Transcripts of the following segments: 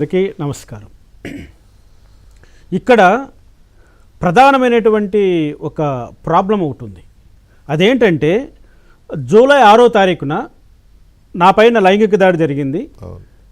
అందరికీ నమస్కారం. ఇక్కడ ప్రధానమైనటువంటి ఒక ప్రాబ్లం ఒకటి ఉంది. అదేంటంటే జూలై ఆరో తారీఖున నా పైన లైంగిక దాడి జరిగింది.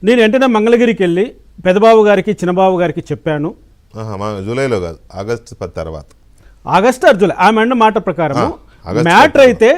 నేను వెంటనే మంగళగిరికి వెళ్ళి పెదబాబు గారికి చిన్నబాబు గారికి చెప్పాను. జూలైలో కాదు ఆగస్టు తర్వాత. August or July? ఆమె అన్న మాట ప్రకారం మ్యాటర్ అయితే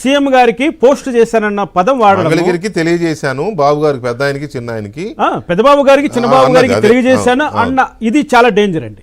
సీఎం గారికి పోస్ట్ చేశానన్న పదం వాడడం మంగళగిరికి తెలియజేశాను. బాబు గారికి పెద్ద ఆయనకి చిన్న ఆయనకి. పెద్దబాబు గారికి చిన్నబాబు గారికి. తెలియజేశాను అన్న ఇది చాలా డేంజర్ అండి.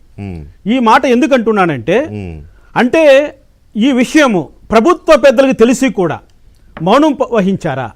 ఈ మాట ఎందుకు అంటున్నానంటే. అంటే ఈ విషయము ప్రభుత్వ పెద్దలకు తెలిసి కూడా మౌనం వహించారా?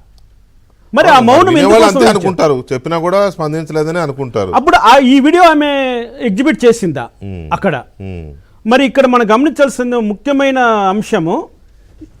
మరి ఆ మౌనం? అనుకుంటారు. చెప్పినా కూడా స్పందించలేదని అనుకుంటారు. అప్పుడు ఆ ఈ వీడియో ఆమె ఎగ్జిబిట్ చేసిందా. అక్కడ? మరి ఇక్కడ మనం గమనించాల్సిన ముఖ్యమైన అంశము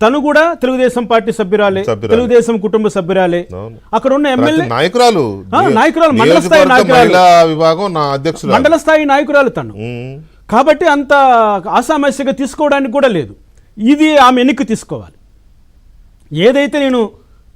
తను కూడా తెలుగుదేశం పార్టీ సభ్యురాలే. తెలుగుదేశం కుటుంబ సభ్యురాలే. అక్కడ ఉన్న ఎమ్మెల్యే నాయకురాలు నాయకురాలు, మండల స్థాయి నాయకురాలు. విభాగం నా అధ్యక్షులు మండల స్థాయి నాయకురాలు తను. కాబట్టి అంత ఆసామస్యగా తీసుకోవడానికి కూడా లేదు. ఇది ఆమె ఎన్నిక తీసుకోవాలి. ఏదైతే నేను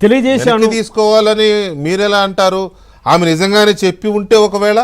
తెలియజేశాను తీసుకోవాలని మీరెలా అంటారు? ఆమె నిజంగానే చెప్పి ఉంటే ఒకవేళ?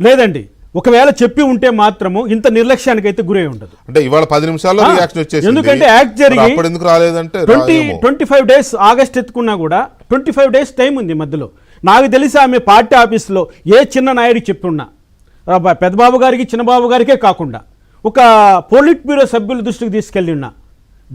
లేదండి. ఒకవేళ చెప్పి ఉంటే మాత్రము ఇంత నిర్లక్ష్యానికి అయితే గురై ఉండదు. అంటే ఇవాళ పది నిమిషాల్లో రియాక్షన్ వచ్చేసింది. ఎందుకంటే యాక్ట్ జరిగి ఎందుకు రాలేదంటే twenty. Twenty five days August ఎత్తుకున్నా కూడా ట్వంటీ ఫైవ్ డేస్ టైం ఉంది మధ్యలో. నాకు తెలిసి ఆమె పార్టీ ఆఫీస్లో ఏ చిన్న నాయుడికి చెప్పున్నా. పెద్దబాబు గారికి చిన్నబాబు గారికే కాకుండా ఒక పోలిట్ బ్యూరో సభ్యుల దృష్టికి తీసుకెళ్ళి ఉన్నా.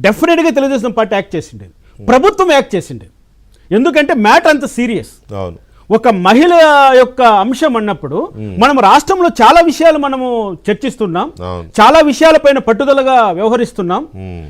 డెఫినెట్గా తెలుగుదేశం పార్టీ యాక్ట్ చేసిండేది. ప్రభుత్వం యాక్ట్ చేసిండేది. ఎందుకంటే మ్యాటర్ అంత సీరియస్. అవును. ఒక మహిళ యొక్క అంశం అన్నప్పుడు మనం రాష్ట్రంలో చాలా విషయాలు మనము చర్చిస్తున్నాం. చాలా విషయాలపైన పట్టుదలగా వ్యవహరిస్తున్నాం.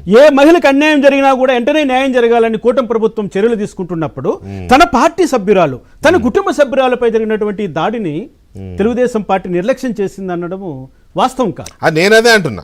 ఏ మహిళకు అన్యాయం జరిగినా కూడా వెంటనే న్యాయం జరగాలని కూటమి ప్రభుత్వం చర్యలు తీసుకుంటున్నప్పుడు తన పార్టీ సభ్యురాలు తన కుటుంబ సభ్యురాలపై జరిగినటువంటి దాడిని తెలుగుదేశం పార్టీ నిర్లక్ష్యం చేసింది అనడము వాస్తవం కాదు. నేనదే అంటున్నా.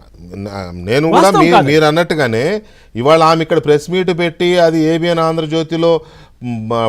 నేను కూడా. మీరు అన్నట్టుగానే ఇవాళ ఆమె ఇక్కడ ప్రెస్ మీట్ పెట్టి అది ఏబిఎన్ ఆంధ్రజ్యోతిలో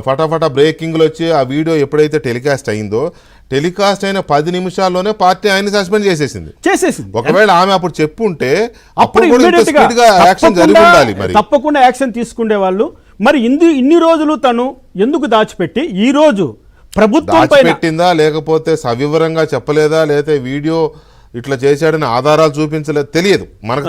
ఫటాఫటా బ్రేకింగ్లు వచ్చి ఆ వీడియో ఎప్పుడైతే టెలికాస్ట్ అయిందో టెలికాస్ట్ అయిన పది నిమిషాల్లోనే పార్టీ ఆయన సస్పెండ్ చేసేసింది. చేసేసింది. ఒకవేళ ఆమె అప్పుడు చెప్పుంటే speed గా యాక్షన్ జరిగి తప్పకుండా- ఉండాలి మరి. తప్పకుండా యాక్షన్ తీసుకునే వాళ్ళు మరి ఇంది ఇన్ని రోజులు తను ఎందుకు దాచిపెట్టి ఈ రోజు ప్రభుత్వం పైన దాచిపెట్టిందా లేకపోతే సవివరంగా చెప్పలేదా లేకపోతే వీడియో ఇట్లా చేశాడని ఆధారాలు చూపించలేదు తెలియదు. మనకు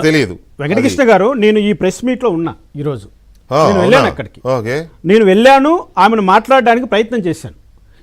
తెలియదు. వెంకటకృష్ణ గారు నేను ఈ ప్రెస్ మీట్లో ఉన్నా ఈరోజు. నేను వెళ్ళాను? అక్కడికి. ఓకే. నేను వెళ్ళాను ఆమెను మాట్లాడడానికి ప్రయత్నం చేశాను.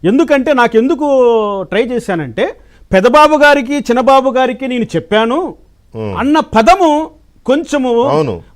ఎందుకంటే నాకు ఎందుకు ట్రై చేశానంటే పెదబాబు గారికి చిన్నబాబు గారికి నేను చెప్పాను అన్న పదము కొంచెము.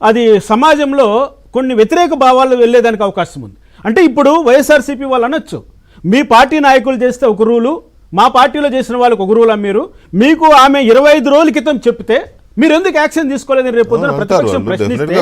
అది సమాజంలో కొన్ని వ్యతిరేక భావాలు వెళ్ళేదానికి అవకాశం ఉంది. అంటే ఇప్పుడు వైఎస్ఆర్సీపీ వాళ్ళు అనొచ్చు మీ పార్టీ నాయకులు చేస్తే ఒక రూలు మా పార్టీలో చేసిన వాళ్ళకి ఒక రూల్ అమ్మారు మీకు ఆమె ఇరవై ఐదు రోజుల క్రితం చెప్తే మీరు ఎందుకు యాక్షన్ తీసుకోలేదని రేపు ప్రతిపక్షం. ప్రశ్నిస్తే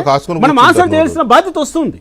మనం ఆన్సర్ చేయాల్సిన బాధ్యత వస్తుంది.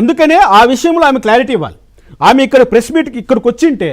అందుకనే ఆ విషయంలో ఆమె క్లారిటీ ఇవ్వాలి. ఆమె ఇక్కడ ప్రెస్ మీట్కి ఇక్కడికి వచ్చింటే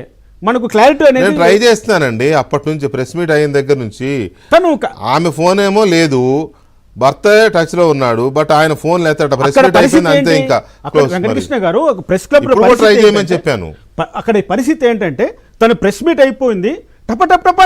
మనకు క్లారిటీ నేను అనేది ట్రై చేస్తున్నానండి. అప్పటి నుంచి ప్రెస్ మీట్ అయిన దగ్గర నుంచి తను ఆమె ఫోన్ ఏమో లేదు. భర్త టచ్లో ఉన్నాడు బట్ ఆయన ఫోన్ ప్రెస్ మీట్ అయిపోయింది అంతే ఏంటి? ఇంకా. వెంకటకృష్ణ గారు ఒక ప్రెస్ క్లబ్ try చేయమని చెప్పాను. అక్కడ పరిస్థితి ఏంటంటే తను ప్రెస్ మీట్ అయిపోయింది. టప టప టప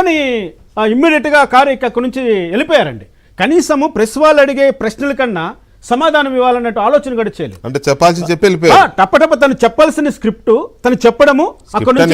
అని ఇమ్మీడియట్గా కారు అక్కడి నుంచి వెళ్ళిపోయారండి. కనీసము ప్రెస్ వాళ్ళు అడిగే ప్రశ్నల కన్నా సమాధానం ఇవ్వాలన్నట్టు ఆలోచన కూడా చేయలేదు. అంటే చెప్పాల్సింది చెప్పి ఆ, వెళ్ళిపోయారు. టప టప తను చెప్పాల్సిన స్క్రిప్ట్ తను చెప్పడము అక్కడ నుంచి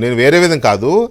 నేను వేరే విధం కాదు.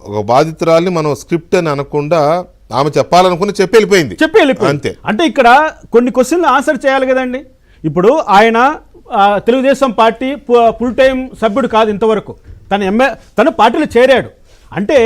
ఒక బాధితురాల్ని మనం స్క్రిప్ట్ అని అనకుండా ఆమె చెప్పాలనుకుని చెప్పి వెళ్ళిపోయింది. చెప్పి వెళ్ళిపోయింది. అంతే. అంటే ఇక్కడ కొన్ని క్వశ్చన్లు ఆన్సర్ చేయాలి కదండి. ఇప్పుడు ఆయన తెలుగుదేశం పార్టీ ఫుల్ టైం సభ్యుడు కాదు ఇంతవరకు. తన ఎంఏ తను పార్టీలో చేరాడు. అంటే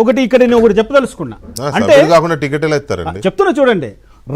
ఒకటి ఇక్కడ నేను ఒకటి చెప్పదలుచుకున్నా. అంటే కాకుండా ఇస్తారండి చెప్తున్నా చూడండి.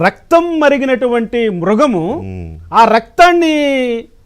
రక్తం మరిగినటువంటి మృగము ఆ రక్తాన్ని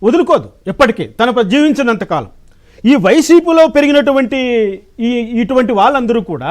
వదులుకోదు ఎప్పటికీ. తన జీవించినంత కాలం. ఈ వైసీపీలో పెరిగినటువంటి ఈ ఇటువంటి వాళ్ళందరూ కూడా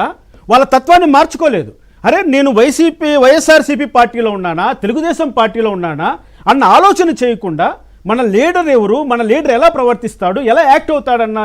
వాళ్ళ తత్వాన్ని మార్చుకోలేదు. అరే నేను వైసీపీ వైఎస్ఆర్సీపీ పార్టీలో ఉన్నానా? తెలుగుదేశం పార్టీలో ఉన్నానా? అన్న ఆలోచన చేయకుండా మన లీడర్ ఎవరు? మన లీడర్ ఎలా ప్రవర్తిస్తాడు? ఎలా యాక్ట్ అవుతాడన్న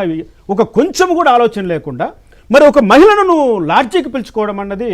ఒక కొంచెం కూడా ఆలోచన లేకుండా మరి ఒక మహిళను నువ్వు లాడ్జీకి పిలుచుకోవడం అన్నది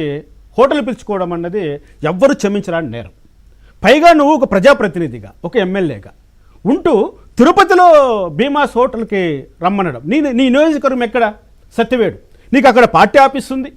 హోటల్ పిలుచుకోవడం అన్నది ఎవ్వరు క్షమించరాని నేరం. పైగా నువ్వు ఒక ప్రజాప్రతినిధిగా ఒక ఎమ్మెల్యేగా ఉంటూ తిరుపతిలో భీమాస్ హోటల్కి రమ్మనడం. నీ నీ నియోజకవర్గం ఎక్కడ? సత్యవేడు. నీకు అక్కడ పార్టీ ఆఫీస్ ఉంది.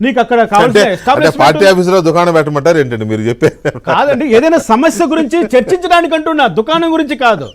నీకు అక్కడ కావాల్సిన establishment పార్టీ. ఆఫీసులో దుకాణం పెట్టమంటారు ఏంటండి మీరు చెప్పే కాదండి ఏదైనా సమస్య గురించి చర్చించడానికి అంటున్నా దుకాణం గురించి కాదు.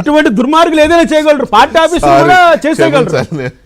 ఇటువంటి దుర్మార్గులు ఏదైనా చేయగలరు. పార్టీ ఆఫీసులు. కూడా చేసేయగలరు.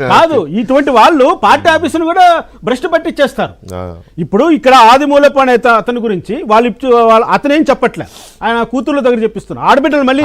కాదు ఇటువంటి వాళ్ళు పార్టీ ఆఫీసును కూడా భ్రష్టు పట్టించేస్తారు. ఇప్పుడు ఇక్కడ ఆదిమూలపు అనే అత- అతని గురించి వాళ్ళు అతనేం చెప్పట్లే. ఆయన కూతుర్ల దగ్గర చెప్పిస్తున్నారు. ఆడబిడ్డలు మళ్ళీ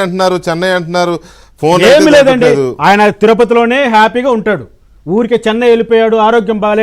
అంటున్నారు చెన్నై అంటున్నారు ఫోన్ ఏమి లేదండి. లేదు ఆయన తిరుపతిలోనే హ్యాపీగా ఉంటాడు. ఊరికే చెన్నై వెళ్ళిపోయాడు ఆరోగ్యం బాగాలేదు.